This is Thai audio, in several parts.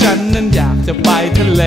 ฉันนั้นอยากจะไปทะเล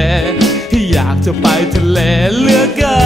อยากจะไปทะเลเลือเกิ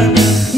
น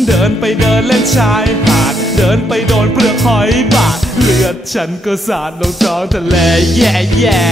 เดินไปเดินเล่นชายหาด เดินไปโดนเปลือกหอยบาด เลือดฉันก็สาดลงท้องทะเลแย่แย่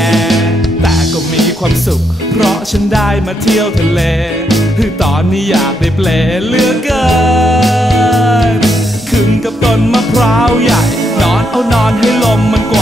แต่ก็มีความสุข เพราะฉันได้มาเที่ยวทะเลคือตอนนี้อยากได้เปลเลือเกินขึ้นกับต้นมะพร้าวใหญ่ นอนเอานอนให้ลมมันกว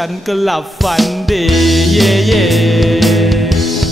ฉันก็หลับฝันดีเย่เย่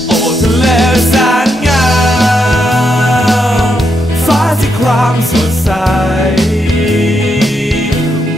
โอ้ทะเลแสนงามฟ้าที่ครามสดใส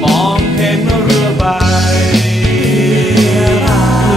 มองเห็นเรือใบ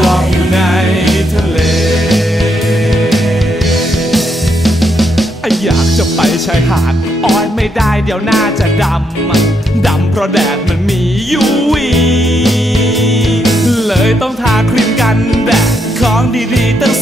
ลอยอยู่ในทะเล อยากจะไปชายหาดอ้อยไม่ได้เดี๋ยวหน้าจะดำดำเพราะแดดมันมียูวี ต้องทาครีมกันแดดของดีๆ ตั้ง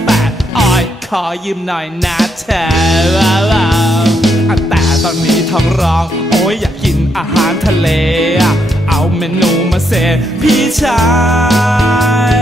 2,008อ้อยขอยืมหน่อยนะเธอว้าวว้าวแต่ตอนนี้ท้องร้อง โอ้ยอยากกินอาหารทะเล เอาเมนูมาเสพี่ชาย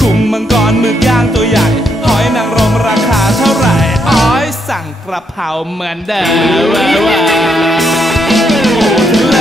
กุ้งมังกรหมึกย่างตัวใหญ่หอยนางรมราคาเท่าไหร่อ้อยสั่งกระเพราเหมือนเดิมว้าวว้าวโอ้ทะเล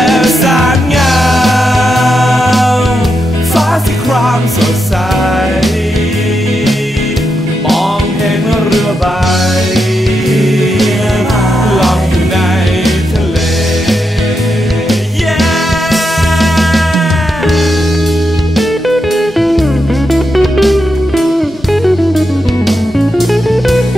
so sad.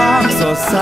ความสดใส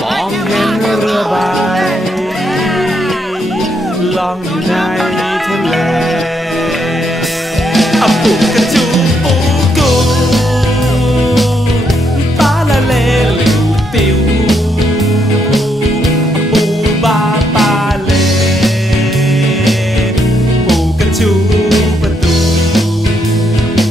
มองเห็นเรือใบลองอยู่ในทะเล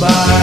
goodbye.